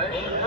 First.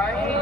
الصلاة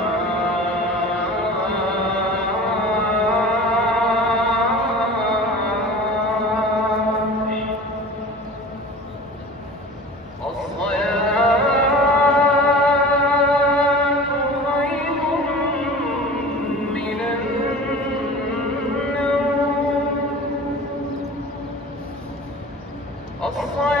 Offline.